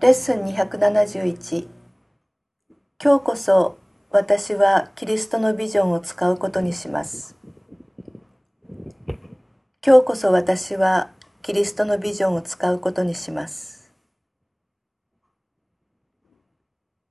レッスン271今日こそ私はキリストのビジョンを使うことにします。今日こそ私はキリストのビジョンを使うことにします。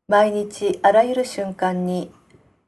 毎日あらゆる瞬間に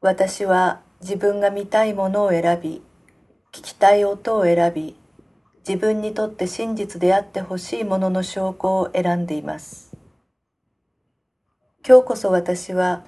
私は自分が見たいものを選び聞きたい音を選び自分にとって真実であってほしいものの証拠を選んでいます。今日こそ私は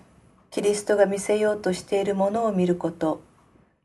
キリストが見せようとしているものを見ること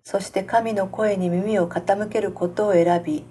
そして神の声に耳を傾けることを選び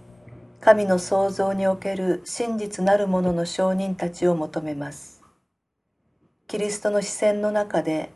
神の創造における真実なるものの証人たちを求めます。キリストの視線の中で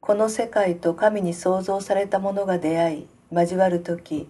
この世界と神に創造されたものが出会い交わる時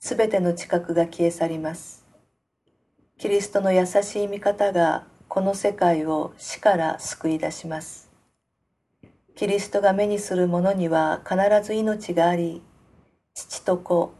すべての知覚が消え去りますキリストの優しい見方がこの世界を死から救い出します。キリストが目にする者には必ず命があり、父と子、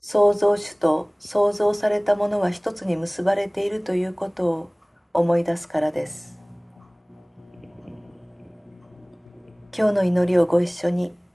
創造主と創造されたものが一つに結ばれているということを思い出すからです。今日の祈りをご一緒に。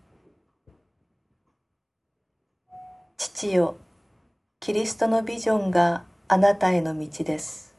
よ、キリストのビジョンがあなたへの道です。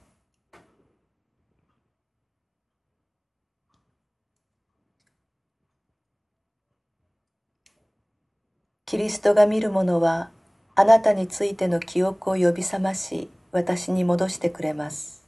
キリストが見るものはあなたについての記憶を呼び覚まし私に戻してくれます。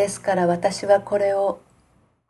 ですから私はこれを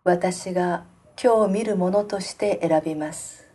私が今日見るものとして選びます。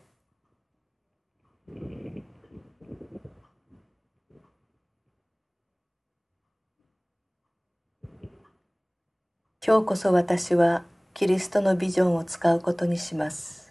今日こそ私はキリストのビジョンを使うことにします